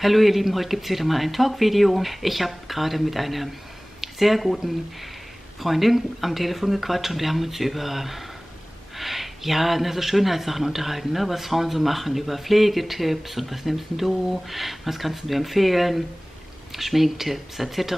Hallo ihr Lieben, heute gibt es wieder mal ein Talk-Video. Ich habe gerade mit einer sehr guten Freundin am Telefon gequatscht und wir haben uns über ja, ne, so Schönheitssachen unterhalten, ne? was Frauen so machen, über Pflegetipps und was nimmst du, was kannst du empfehlen, Schminktipps etc.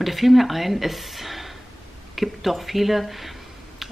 Und da fiel mir ein, es gibt doch viele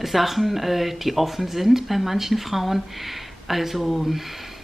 Sachen, äh, die offen sind bei manchen Frauen. Also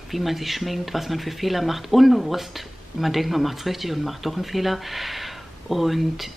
wie man sich schminkt, was man für Fehler macht, unbewusst man denkt, man macht es richtig und macht doch einen Fehler. Und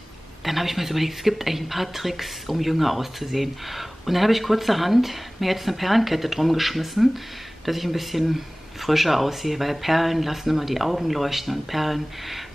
dann habe ich mir so überlegt, es gibt eigentlich ein paar Tricks, um jünger auszusehen. Und dann habe ich kurzerhand mir jetzt eine Perlenkette drum geschmissen, dass ich ein bisschen frischer aussehe, weil Perlen lassen immer die Augen leuchten und Perlen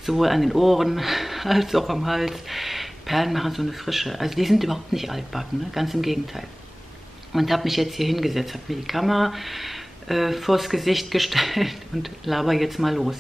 sowohl an den Ohren als auch am Hals. Perlen machen so eine Frische. Also die sind überhaupt nicht altbacken, ne? ganz im Gegenteil. Und habe mich jetzt hier hingesetzt, habe mir die Kamera äh, vors Gesicht gestellt und laber jetzt mal los.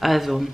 Also,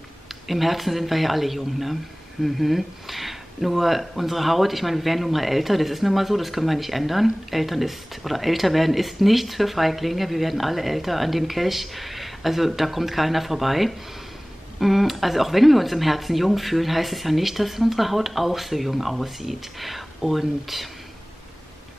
im Herzen sind wir ja alle jung, ne? Mhm. Nur unsere Haut, ich meine, wir werden nun mal älter, das ist nun mal so, das können wir nicht ändern. Eltern ist, oder älter werden ist nichts für Feiglinge, wir werden alle älter an dem Kelch, also da kommt keiner vorbei. Mm, also auch wenn wir uns im Herzen jung fühlen, heißt es ja nicht, dass unsere Haut auch so jung aussieht. Und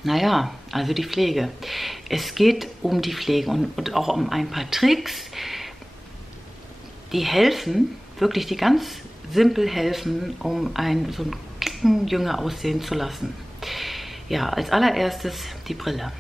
naja, also die Pflege. Es geht um die Pflege und, und auch um ein paar Tricks, die helfen, wirklich die ganz simpel helfen, um ein so ein Kicken jünger aussehen zu lassen. Ja, als allererstes die Brille.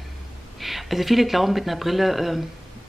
Also viele glauben, mit einer Brille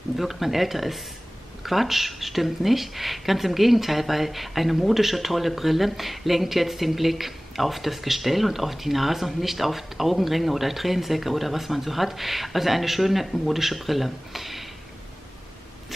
äh, wirkt man älter. Ist Quatsch, stimmt nicht. Ganz im Gegenteil, weil eine modische, tolle Brille lenkt jetzt den Blick auf das Gestell und auf die Nase und nicht auf Augenringe oder Tränensäcke oder was man so hat. Also eine schöne modische Brille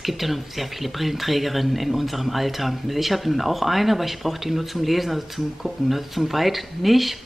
es gibt ja noch sehr viele Brillenträgerinnen in unserem Alter. Also ich habe nun auch eine, aber ich brauche die nur zum Lesen, also zum Gucken. Also zum Weit nicht.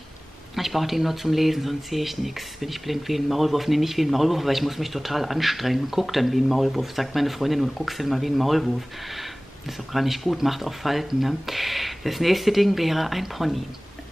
Ich brauche die nur zum Lesen, sonst sehe ich nichts. Bin ich blind wie ein Maulwurf. Nee, nicht wie ein Maulwurf, aber ich muss mich total anstrengen und gucke dann wie ein Maulwurf. Sagt meine Freundin, du guckst dann mal wie ein Maulwurf. Das ist auch gar nicht gut, macht auch Falten. Ne? Das nächste Ding wäre ein Pony.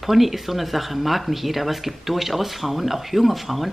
Pony ist so eine Sache, mag nicht jeder, aber es gibt durchaus Frauen, auch junge Frauen,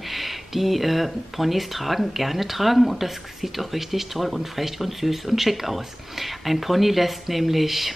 die äh, Ponys tragen, gerne tragen und das sieht auch richtig toll und frech und süß und schick aus. Ein Pony lässt nämlich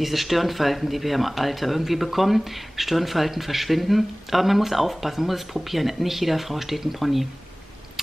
diese Stirnfalten, die wir im Alter irgendwie bekommen, Stirnfalten verschwinden, aber man muss aufpassen, man muss es probieren. Nicht jeder Frau steht ein Pony.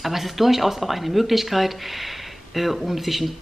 Aber es ist durchaus auch eine Möglichkeit, äh, um sich ein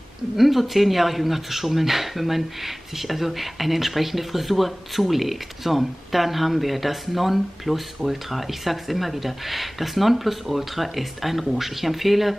so zehn Jahre jünger zu schummeln, wenn man sich also eine entsprechende Frisur zulegt. So, dann haben wir das Nonplusultra. Ich sage es immer wieder, das Nonplusultra ist ein Rouge. Ich empfehle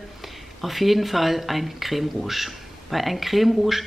auf jeden Fall ein Creme Rouge, weil ein Creme Rouge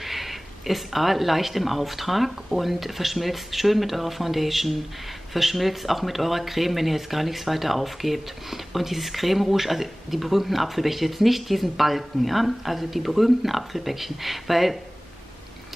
ist A, leicht im Auftrag und verschmilzt schön mit eurer Foundation, verschmilzt auch mit eurer Creme, wenn ihr jetzt gar nichts weiter aufgebt. Und dieses Creme Rouge, also die berühmten Apfelbäckchen, jetzt nicht diesen Balken, ja, also die berühmten Apfelbäckchen, weil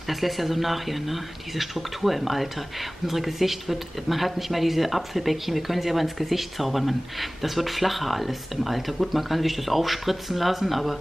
das lässt ja so nach hier, ne? diese Struktur im Alter. Unser Gesicht wird, man hat nicht mehr diese Apfelbäckchen, wir können sie aber ins Gesicht zaubern. Man, das wird flacher alles im Alter. Gut, man kann sich das aufspritzen lassen, aber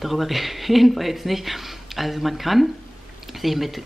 darüber reden wir jetzt nicht. Also man kann sich mit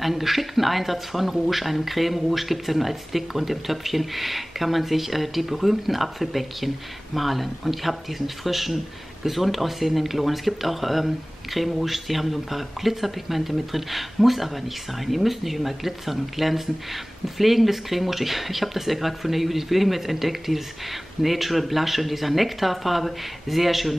einem geschickten Einsatz von Rouge, einem Creme Rouge, gibt es ja nur als Stick und im Töpfchen, kann man sich äh, die berühmten Apfelbäckchen malen. Und ich habe diesen frischen, gesund aussehenden Glow. Es gibt auch ähm, Creme Rouge, die haben so ein paar Glitzerpigmente mit drin. Muss aber nicht sein. Ihr müsst nicht immer glitzern und glänzen. Ein pflegendes Creme Rouge, ich, ich habe das ja gerade von der Judith William jetzt entdeckt, dieses Natural Blush in dieser Nektarfarbe. Sehr schön.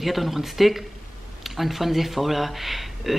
Hier hat auch noch einen Stick. Und von Sephora... Äh,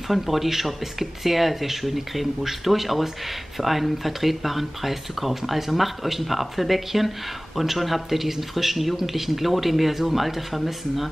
von Body Shop. Es gibt sehr, sehr schöne Creme Rouge, durchaus für einen vertretbaren Preis zu kaufen. Also macht euch ein paar Apfelbäckchen und schon habt ihr diesen frischen jugendlichen Glow, den wir so im Alter vermissen. Ne?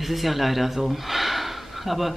Es ist ja leider so. Aber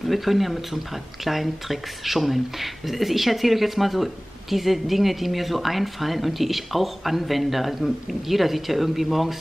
wir können ja mit so ein paar kleinen Tricks schummeln. Ich erzähle euch jetzt mal so diese Dinge, die mir so einfallen und die ich auch anwende. Also jeder sieht ja irgendwie morgens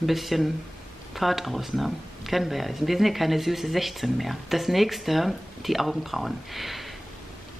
ein bisschen fad aus. Ne? Kennen wir ja. Wir sind ja keine süße 16 mehr. Das nächste, die Augenbrauen.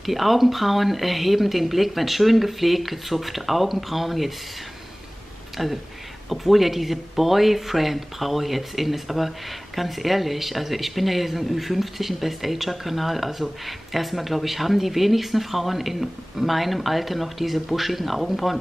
Die Augenbrauen erheben den Blick, wenn schön gepflegt, gezupfte Augenbrauen jetzt, also obwohl ja diese Boyfriend-Braue jetzt in ist, aber ganz ehrlich, also ich bin ja so ein Ü50, ein Best-Ager-Kanal, also erstmal glaube ich, haben die wenigsten Frauen in meinem Alter noch diese buschigen Augenbrauen,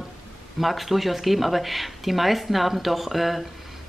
mag es durchaus geben, aber die meisten haben doch... Äh,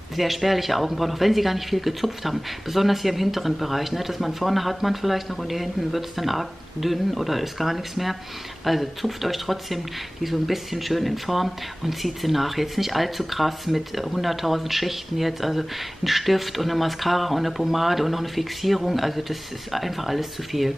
sehr spärliche Augenbrauen, auch wenn sie gar nicht viel gezupft haben. Besonders hier im hinteren Bereich. Ne? Dass man vorne hat man vielleicht noch und hier hinten wird es dann arg dünn oder ist gar nichts mehr. Also zupft euch trotzdem die so ein bisschen schön in Form und zieht sie nach. Jetzt nicht allzu krass mit 100.000 Schichten jetzt. Also ein Stift und eine Mascara und eine Pomade und noch eine Fixierung. Also das ist einfach alles zu viel.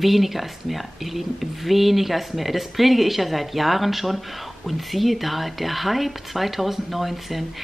Weniger ist mehr, ihr Lieben, weniger ist mehr. Das predige ich ja seit Jahren schon. Und siehe da, der Hype 2019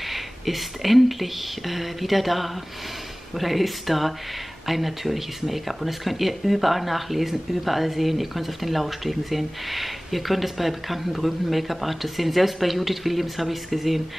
ist endlich äh, wieder da oder ist da ein natürliches Make-up. Und das könnt ihr überall nachlesen, überall sehen. Ihr könnt es auf den Laufstegen sehen. Ihr könnt es bei bekannten, berühmten Make-up-Artists sehen. Selbst bei Judith Williams habe ich es gesehen.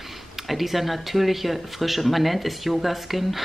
Äh, dieser natürliche, frische, man nennt es Yoga-Skin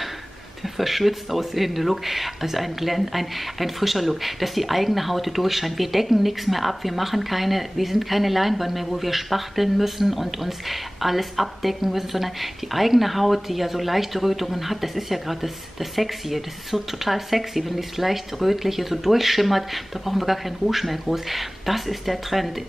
der verschwitzt aussehende Look, also ein, Glän, ein, ein frischer Look, dass die eigene Haut durchscheint. Wir decken nichts mehr ab, wir machen keine, wir sind keine Leinwand mehr, wo wir spachteln müssen und uns alles abdecken müssen, sondern die eigene Haut, die ja so leichte Rötungen hat, das ist ja gerade das, das Sexy, das ist so total sexy, wenn dieses leicht rötliche so durchschimmert, da brauchen wir gar keinen Rouge mehr groß. Das ist der Trend,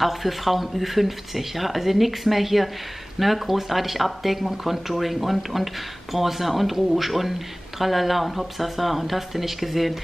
auch für Frauen Ü50, ja, also nichts mehr hier ne, großartig abdecken und Contouring und, und Bronze und Rouge und tralala und hopsasa und hast du nicht gesehen.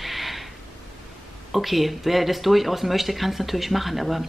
Okay, wer das durchaus möchte, kann es natürlich machen, aber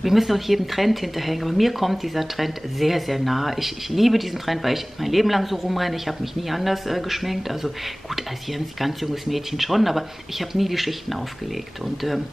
wir müssen auch jedem Trend hinterhängen. Aber mir kommt dieser Trend sehr, sehr nah. Ich, ich liebe diesen Trend, weil ich mein Leben lang so rumrenne. Ich habe mich nie anders äh, geschminkt. Also gut, als ganz junges Mädchen schon, aber ich habe nie die Schichten aufgelegt. Und ähm,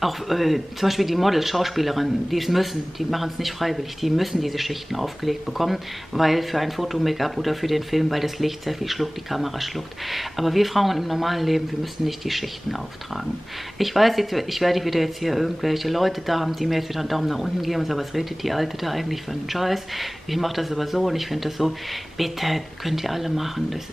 auch äh, zum Beispiel die Models, Schauspielerinnen, die es müssen, die machen es nicht freiwillig, die müssen diese Schichten aufgelegt bekommen, weil für ein Foto-Make-up oder für den Film, weil das Licht sehr viel schluckt, die Kamera schluckt. Aber wir Frauen im normalen Leben, wir müssen nicht die Schichten auftragen. Ich weiß jetzt, ich werde wieder jetzt hier irgendwelche Leute da haben, die mir jetzt wieder einen Daumen nach unten geben und sagen, was redet die Alte da eigentlich für einen Scheiß? Ich mache das aber so und ich finde das so, bitte, könnt ihr alle machen. Das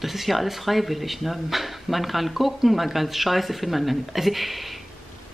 das ist ja alles freiwillig. Ne? Man kann gucken, man kann es scheiße finden. also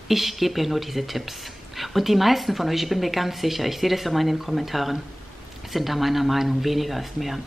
ich gebe ja nur diese Tipps. Und die meisten von euch, ich bin mir ganz sicher, ich sehe das ja mal in den Kommentaren, sind da meiner Meinung, weniger ist mehr.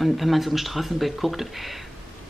Und wenn man so im Straßenbild guckt,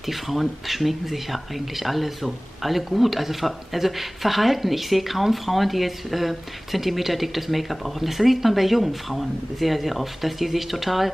die Frauen schminken sich ja eigentlich alle so, alle gut. Also, also Verhalten, ich sehe kaum Frauen, die jetzt äh, Zentimeter dick das Make-up auch haben. Das sieht man bei jungen Frauen sehr, sehr oft, dass die sich total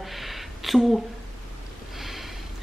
zu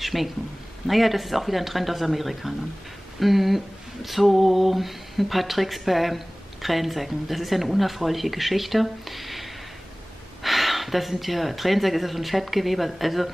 schminken. Naja, das ist auch wieder ein Trend aus Amerika. Ne? Mm, so ein paar Tricks bei Tränensäcken. Das ist ja eine unerfreuliche Geschichte. Das sind ja, Tränensäcke ist ja so ein Fettgewebe. Also,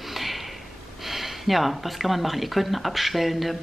ja, was kann man machen? Ihr könnt eine abschwellende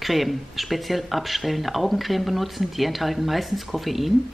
Creme, speziell abschwellende Augencreme benutzen. Die enthalten meistens Koffein.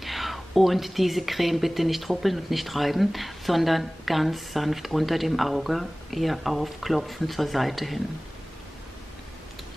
Und diese Creme bitte nicht ruppeln und nicht reiben, sondern ganz sanft unter dem Auge ihr aufklopfen zur Seite hin.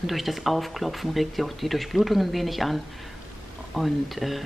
Und durch das Aufklopfen regt ihr auch die Durchblutung ein wenig an und äh,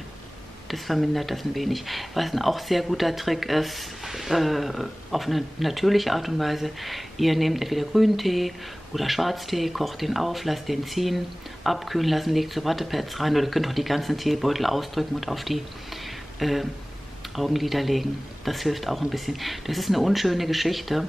das vermindert das ein wenig. Was ein auch sehr guter Trick ist, äh, auf eine natürliche Art und Weise, ihr nehmt entweder grünen Tee oder Schwarztee, kocht den auf, lasst den ziehen, abkühlen lassen, legt so Wattepads rein oder könnt auch die ganzen Teebeutel ausdrücken und auf die äh, Augenlider legen. Das hilft auch ein bisschen. Das ist eine unschöne Geschichte,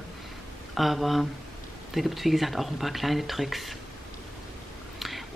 aber da gibt es wie gesagt auch ein paar kleine Tricks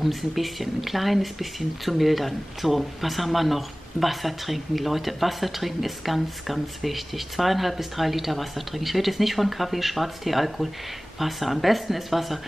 um es ein bisschen, ein kleines bisschen zu mildern. So, was haben wir noch? Wasser trinken, Leute. Wasser trinken ist ganz, ganz wichtig. Zweieinhalb bis drei Liter Wasser trinken. Ich rede jetzt nicht von Kaffee, Schwarztee, Alkohol. Wasser. Am besten ist Wasser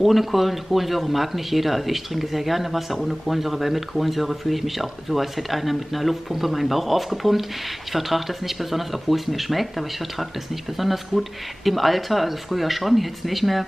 ohne Kohlensäure. Mag nicht jeder. Also ich trinke sehr gerne Wasser ohne Kohlensäure, weil mit Kohlensäure fühle ich mich auch so, als hätte einer mit einer Luftpumpe meinen Bauch aufgepumpt. Ich vertrage das nicht besonders, obwohl es mir schmeckt, aber ich vertrage das nicht besonders gut. Im Alter, also früher schon, jetzt nicht mehr.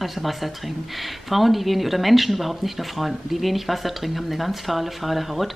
Also Wasser trinken. Frauen, die wenig, oder Menschen überhaupt, nicht nur Frauen, die wenig Wasser trinken, haben eine ganz fahle, fahle Haut.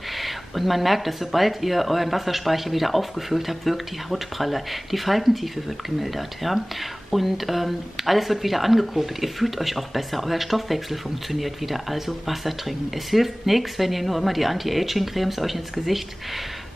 Und man merkt, dass sobald ihr euren Wasserspeicher wieder aufgefüllt habt, wirkt die Haut praller. Die Faltentiefe wird gemildert. Ja? Und ähm, alles wird wieder angekurbelt. Ihr fühlt euch auch besser. Euer Stoffwechsel funktioniert wieder. Also Wasser trinken. Es hilft nichts, wenn ihr nur immer die Anti-Aging-Cremes euch ins Gesicht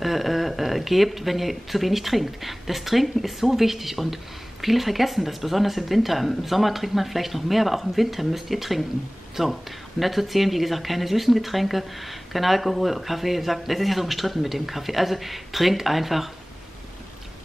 äh, äh, äh gebt, wenn ihr zu wenig trinkt. Das Trinken ist so wichtig und Viele vergessen das, besonders im Winter. Im Sommer trinkt man vielleicht noch mehr, aber auch im Winter müsst ihr trinken. So, und dazu zählen, wie gesagt, keine süßen Getränke, kein Alkohol, Kaffee. Sagt, das ist ja so umstritten mit dem Kaffee. Also trinkt einfach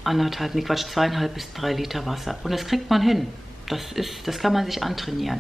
anderthalb, nee Quatsch, zweieinhalb bis drei Liter Wasser. Und das kriegt man hin. Das, ist, das kann man sich antrainieren.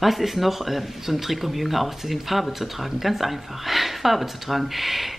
Was ist noch äh, so ein Trick, um jünger auszusehen? Farbe zu tragen. Ganz einfach. Farbe zu tragen.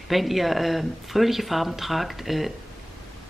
Wenn ihr äh, fröhliche Farben tragt, äh,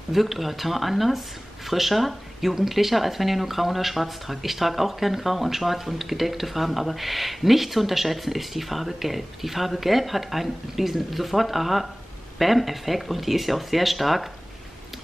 wirkt euer Teint anders, frischer, jugendlicher, als wenn ihr nur grau oder schwarz tragt. Ich trage auch gern grau und schwarz und gedeckte Farben, aber nicht zu unterschätzen ist die Farbe gelb. Die Farbe gelb hat einen, diesen sofort Aha-Bam-Effekt und die ist ja auch sehr stark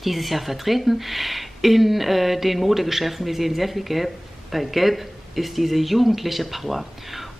dieses Jahr vertreten in äh, den Modegeschäften. Wir sehen sehr viel Gelb. Bei Gelb ist diese jugendliche Power.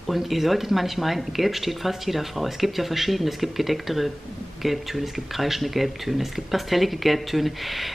Und ihr solltet mal nicht meinen, Gelb steht fast jeder Frau. Es gibt ja verschiedene. Es gibt gedecktere Gelbtöne, es gibt kreischende Gelbtöne, es gibt pastellige Gelbtöne,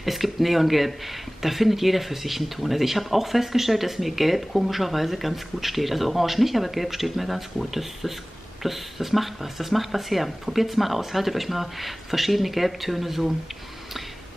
es gibt Neongelb. Da findet jeder für sich einen Ton. Also ich habe auch festgestellt, dass mir Gelb komischerweise ganz gut steht. Also Orange nicht, aber Gelb steht mir ganz gut. Das, das, das, das macht was, das macht was her. Probiert es mal aus, haltet euch mal verschiedene Gelbtöne so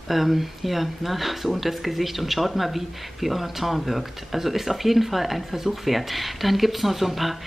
ähm, hier, ne, so unter das Gesicht und schaut mal, wie, wie euer Ton wirkt. Also ist auf jeden Fall ein Versuch wert. Dann gibt es noch so ein paar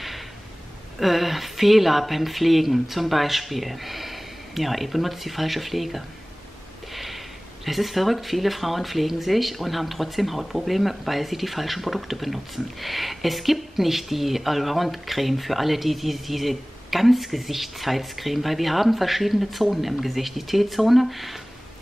äh, Fehler beim Pflegen. Zum Beispiel, ja, ihr benutzt die falsche Pflege. Das ist verrückt. Viele Frauen pflegen sich und haben trotzdem Hautprobleme, weil sie die falschen Produkte benutzen. Es gibt nicht die Allround-Creme für alle, die, die diese Ganzgesichtsheizcreme, weil wir haben verschiedene Zonen im Gesicht. Die T-Zone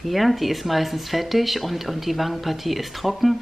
hier, die ist meistens fettig und, und die Wangenpartie ist trocken.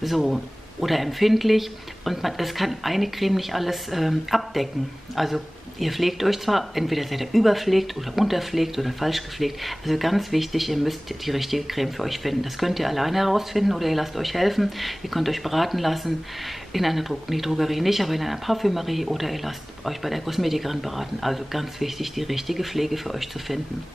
So, oder empfindlich und man, kann eine Creme nicht alles ähm, abdecken. Also ihr pflegt euch zwar, entweder seid ihr überpflegt oder unterpflegt oder falsch gepflegt. Also ganz wichtig, ihr müsst die richtige Creme für euch finden. Das könnt ihr alleine herausfinden oder ihr lasst euch helfen. Ihr könnt euch beraten lassen, in einer Dro die Drogerie nicht, aber in einer Parfümerie oder ihr lasst euch bei der Kosmetikerin beraten. Also ganz wichtig, die richtige Pflege für euch zu finden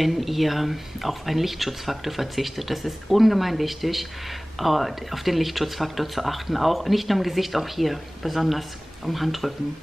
wenn ihr auf einen Lichtschutzfaktor verzichtet. Das ist ungemein wichtig, äh, auf den Lichtschutzfaktor zu achten. Auch nicht nur im Gesicht, auch hier, besonders am Handrücken.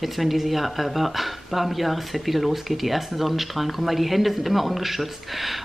Jetzt, wenn diese Jahr, äh, warme Jahreszeit wieder losgeht, die ersten Sonnenstrahlen kommen, weil die Hände sind immer ungeschützt.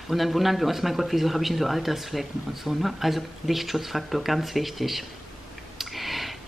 Und dann wundern wir uns, mein Gott, wieso habe ich denn so Altersflecken und so. Ne? Also Lichtschutzfaktor, ganz wichtig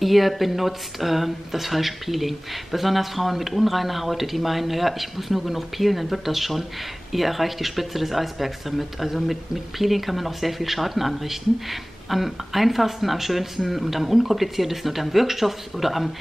ihr benutzt äh, das falsche Peeling. Besonders Frauen mit unreiner Haut, die meinen, naja, ich muss nur genug peelen, dann wird das schon. Ihr erreicht die Spitze des Eisbergs damit. Also mit, mit Peeling kann man auch sehr viel Schaden anrichten. Am einfachsten, am schönsten und am unkompliziertesten und am Wirkstoff oder am,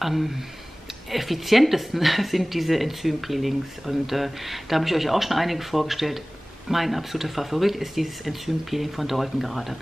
am effizientesten sind diese Enzympeelings. Und äh, da habe ich euch auch schon einige vorgestellt. Mein absoluter Favorit ist dieses Enzympeeling von Dalton gerade.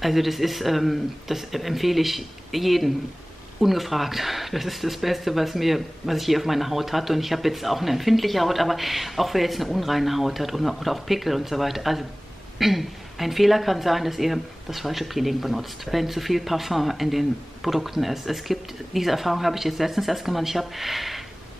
Also das ist, ähm, das empfehle ich jedem ungefragt. Das ist das Beste, was mir, was ich hier auf meiner Haut hatte. Und ich habe jetzt auch eine empfindliche Haut, aber auch wer jetzt eine unreine Haut hat oder, oder auch Pickel und so weiter. Also ein Fehler kann sein, dass ihr das falsche Peeling benutzt, wenn zu viel Parfum in den Produkten ist. Es gibt, diese Erfahrung habe ich jetzt letztens erst gemacht. Ich habe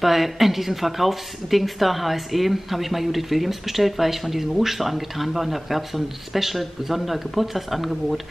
bei diesem Verkaufsdings da, HSE, habe ich mal Judith Williams bestellt, weil ich von diesem Rouge so angetan war. Und da gab es so ein Special Sondergeburtstagsangebot.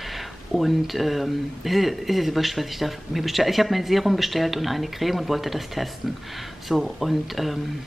Und ähm, ist es wurscht, was ich da mir bestellt Ich habe mein Serum bestellt und eine Creme und wollte das testen. So, und ähm,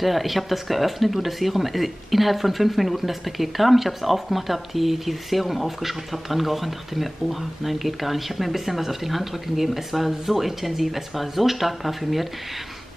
der, ich habe das geöffnet und das Serum, also innerhalb von fünf Minuten das Paket kam. Ich habe es aufgemacht, habe die, dieses Serum aufgeschraubt, habe dran gerochen und dachte mir, oha, nein, geht gar nicht. Ich habe mir ein bisschen was auf den Handrücken gegeben. Es war so intensiv, es war so stark parfümiert.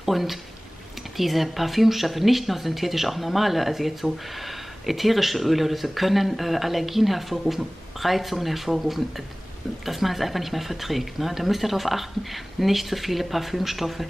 Und diese Parfümstoffe, nicht nur synthetisch, auch normale, also jetzt so ätherische Öle oder so, können äh, Allergien hervorrufen, Reizungen hervorrufen, dass man es einfach nicht mehr verträgt. Ne? Da müsst ihr darauf achten, nicht so viele Parfümstoffe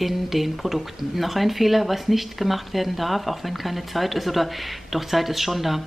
in den Produkten. Noch ein Fehler, was nicht gemacht werden darf, auch wenn keine Zeit ist oder doch Zeit ist schon da.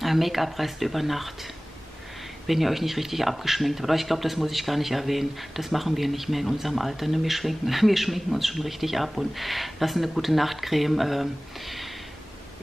Make-up-Rest über Nacht, wenn ihr euch nicht richtig abgeschminkt habt. Aber ich glaube, das muss ich gar nicht erwähnen. Das machen wir nicht mehr in unserem Alter. Ne? Wir, schminken, wir schminken uns schon richtig ab und lassen eine gute Nachtcreme äh,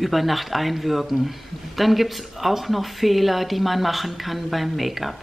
über Nacht einwirken. Dann gibt es auch noch Fehler, die man machen kann beim Make-up.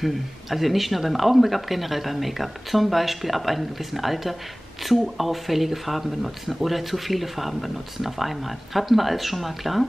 Hm. Also nicht nur beim Augen-Make-up, generell beim Make-up. Zum Beispiel ab einem gewissen Alter zu auffällige Farben benutzen oder zu viele Farben benutzen auf einmal. Hatten wir alles schon mal klar,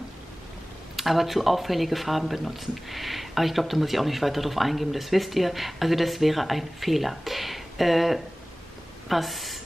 aber zu auffällige Farben benutzen. Aber ich glaube, da muss ich auch nicht weiter darauf eingehen, das wisst ihr. Also das wäre ein Fehler. Äh, was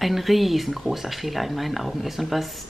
ein riesengroßer Fehler in meinen Augen ist und was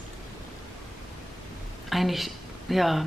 eigentlich ja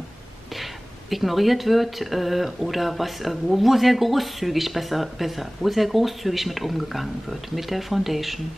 ignoriert wird äh, oder was, äh, wo, wo, sehr großzügig besser, besser, wo sehr großzügig mit umgegangen wird. Mit der Foundation,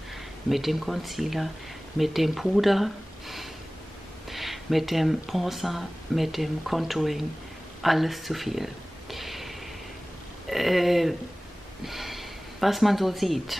mit dem Concealer, mit dem Puder, mit dem Bronzer, mit dem Contouring. Alles zu viel. Äh, was man so sieht,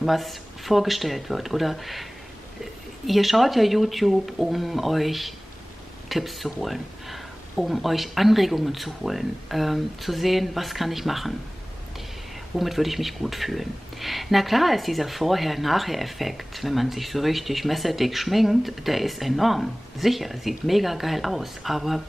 was vorgestellt wird oder ihr schaut ja YouTube, um euch Tipps zu holen, um euch Anregungen zu holen, ähm, zu sehen, was kann ich machen, womit würde ich mich gut fühlen. Na klar ist dieser Vorher-Nachher-Effekt, wenn man sich so richtig messerdick schminkt, der ist enorm. Sicher, sieht mega geil aus, aber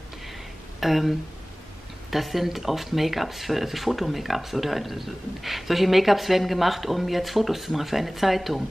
ähm, das sind oft Make-ups, also Foto-Make-ups oder solche Make-ups werden gemacht, um jetzt Fotos zu machen für eine Zeitung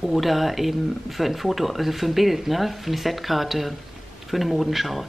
oder eben für ein Foto, also für ein Bild, ne? für eine Setkarte, für eine Modenschau.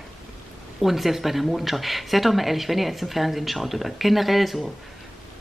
Und selbst bei einer Modenschau. Seid doch mal ehrlich, wenn ihr jetzt im Fernsehen schaut oder generell so,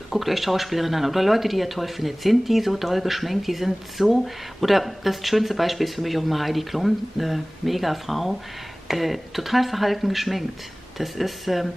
guckt euch Schauspielerinnen an oder Leute, die ihr toll findet, sind die so doll geschminkt, die sind so, oder das schönste Beispiel ist für mich auch mal Heidi Klum, eine mega Frau, äh, total verhalten geschminkt. Das ist, ähm,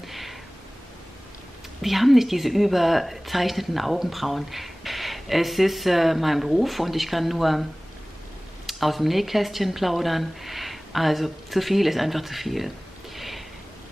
die haben nicht diese überzeichneten Augenbrauen. Es ist äh, mein Beruf und ich kann nur aus dem Nähkästchen plaudern. Also zu viel ist einfach zu viel.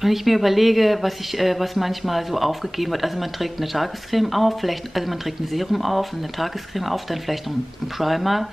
Wenn ich mir überlege, was ich, äh, was manchmal so aufgegeben wird, also man trägt eine Tagescreme auf, vielleicht, also man trägt ein Serum auf, eine Tagescreme auf, dann vielleicht noch ein Primer,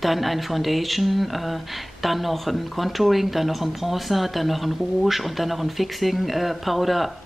dann eine Foundation, äh, dann noch ein Contouring, dann noch ein Bronzer, dann noch ein Rouge und dann noch ein Fixing äh, Powder.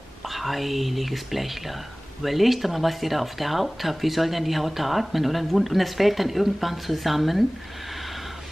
Heiliges Blechler überlegt mal, was ihr da auf der Haut habt. Wie soll denn die Haut da atmen? Und, und es fällt dann irgendwann zusammen.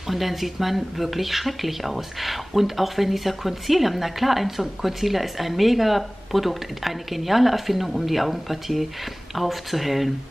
Und dann sieht man wirklich schrecklich aus. Und auch wenn dieser Concealer, na klar, ein Concealer ist ein Mega-Produkt, eine geniale Erfindung, um die Augenpartie aufzuhellen.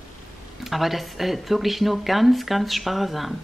Aber das äh, wirklich nur ganz, ganz sparsam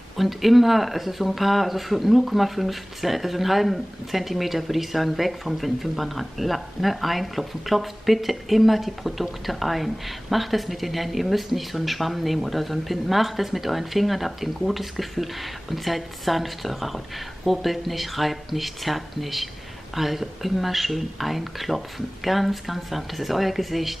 und immer, also so ein paar, also 0,5, also einen halben Zentimeter würde ich sagen, weg vom Wimpernrand ne, einklopfen. Klopft bitte immer die Produkte ein. Macht das mit den Händen. Ihr müsst nicht so einen Schwamm nehmen oder so einen Pin. Macht das mit euren Fingern, habt ihr ein gutes Gefühl und seid sanft zu eurer Haut. Rubbelt nicht, reibt nicht, zerrt nicht. Also immer schön einklopfen. Ganz, ganz sanft. Das ist euer Gesicht.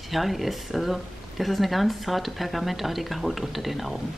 Ja, ist also das ist eine ganz zarte, pergamentartige Haut unter den Augen.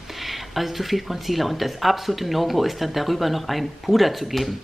Also zu viel Concealer. Und das absolute No-Go ist dann darüber noch ein Puder zu geben.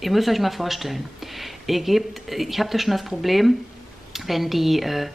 Ihr müsst euch mal vorstellen, ihr gebt, ich habe da schon das Problem, wenn die äh,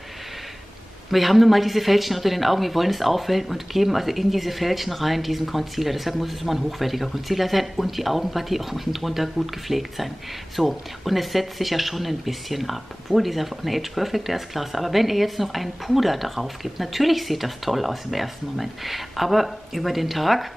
wir haben nun mal diese Fältchen unter den Augen, wir wollen es aufwellen und geben also in diese Fältchen rein diesen Concealer. Deshalb muss es immer ein hochwertiger Concealer sein und die Augenpartie auch unten drunter gut gepflegt sein. So, und es setzt sich ja schon ein bisschen ab. Obwohl dieser von Age Perfect, der ist klasse. Aber wenn ihr jetzt noch einen Puder darauf gibt, natürlich sieht das toll aus im ersten Moment. Aber über den Tag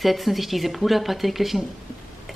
setzen sich diese Puderpartikelchen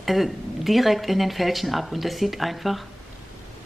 also direkt in den Fältchen ab und das sieht einfach,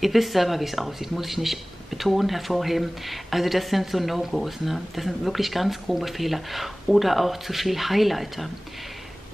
ihr wisst selber, wie es aussieht, muss ich nicht betonen, hervorheben. Also das sind so No-Gos. Ne? Das sind wirklich ganz grobe Fehler. Oder auch zu viel Highlighter.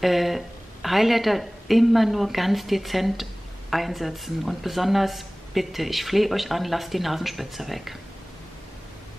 Äh, Highlighter immer nur ganz dezent einsetzen. Und besonders bitte, ich flehe euch an, lasst die Nasenspitze weg.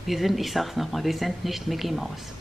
Wir sind, ich sag's nochmal, wir sind nicht Mickey Mouse.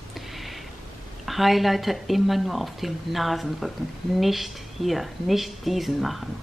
Highlighter immer nur auf dem Nasenrücken, nicht hier, nicht diesen machen.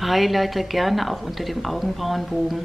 Highlighter gerne auch unter dem Augenbrauenbogen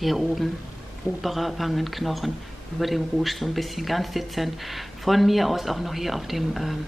hier oben, oberer Wangenknochen, über dem Rouge so ein bisschen ganz dezent. Von mir aus auch noch hier auf dem ähm,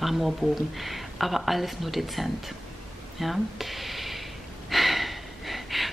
Amorbogen, aber alles nur dezent. Ja.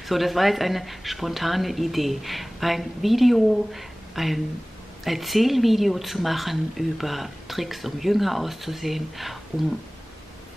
So, das war jetzt eine spontane Idee. Ein Video, ein Erzählvideo zu machen über Tricks, um jünger auszusehen, um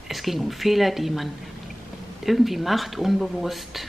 es ging um Fehler, die man irgendwie macht, unbewusst,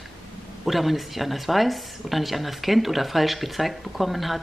oder man es nicht anders weiß oder nicht anders kennt oder falsch gezeigt bekommen hat,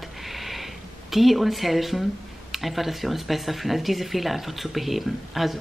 die uns helfen, einfach, dass wir uns besser fühlen. Also diese Fehler einfach zu beheben. Also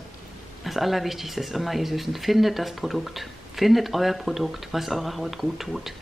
das Allerwichtigste ist immer, ihr Süßen, findet das Produkt, findet euer Produkt, was eurer Haut gut tut.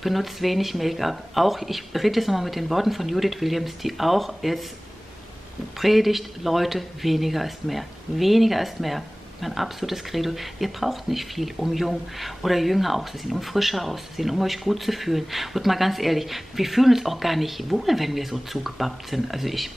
Benutzt wenig Make-up. Auch, ich rede jetzt nochmal mit den Worten von Judith Williams, die auch jetzt predigt, Leute, weniger ist mehr. Weniger ist mehr mein absolutes Credo. Ihr braucht nicht viel, um jung oder jünger auszusehen, um frischer auszusehen, um euch gut zu fühlen. Und mal ganz ehrlich, wir fühlen uns auch gar nicht wohl, wenn wir so zugebappt sind. Also ich.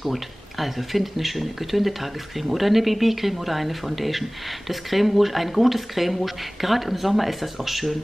Gut. Also findet eine schöne getönte Tagescreme oder eine BB-Creme oder eine Foundation. Das Creme Rouge, ein gutes Creme Rouge. Gerade im Sommer ist das auch schön.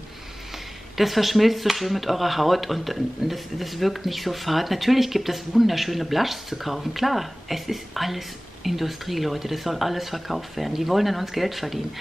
Das verschmilzt so schön mit eurer Haut und das, das wirkt nicht so fad. Natürlich gibt es wunderschöne Blushs zu kaufen. Klar, es ist alles Industrie, Leute. Das soll alles verkauft werden. Die wollen an uns Geld verdienen.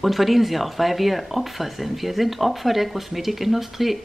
Und verdienen sie auch, weil wir Opfer sind. Wir sind Opfer der Kosmetikindustrie,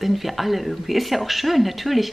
sind wir alle irgendwie. Ist ja auch schön, natürlich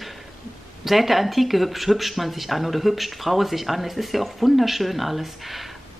seit der Antike hübsch, hübscht man sich an oder hübscht Frau sich an. Es ist ja auch wunderschön alles.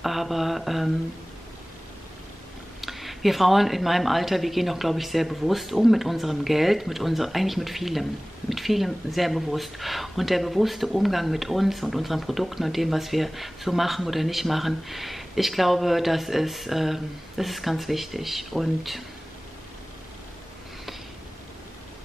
Aber ähm, wir Frauen in meinem Alter, wir gehen doch, glaube ich, sehr bewusst um mit unserem Geld, mit unser, eigentlich mit vielem, mit vielem sehr bewusst. Und der bewusste Umgang mit uns und unseren Produkten und dem, was wir so machen oder nicht machen, ich glaube, das ist, äh, das ist ganz wichtig. Und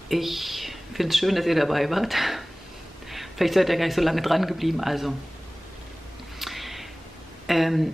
ich finde es schön, dass ihr dabei wart. Vielleicht seid ihr gar nicht so lange dran geblieben. Also, ähm,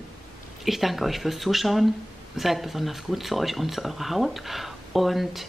ich danke euch fürs Zuschauen. Seid besonders gut zu euch und zu eurer Haut. Und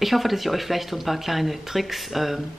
ich hoffe, dass ich euch vielleicht so ein paar kleine Tricks ähm,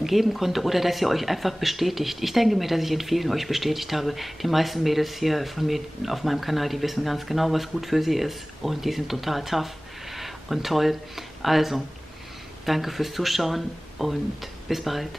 geben konnte oder dass ihr euch einfach bestätigt. Ich denke mir, dass ich in vielen euch bestätigt habe. Die meisten Mädels hier von mir auf meinem Kanal, die wissen ganz genau, was gut für sie ist und die sind total tough und toll. Also, danke fürs Zuschauen und bis bald.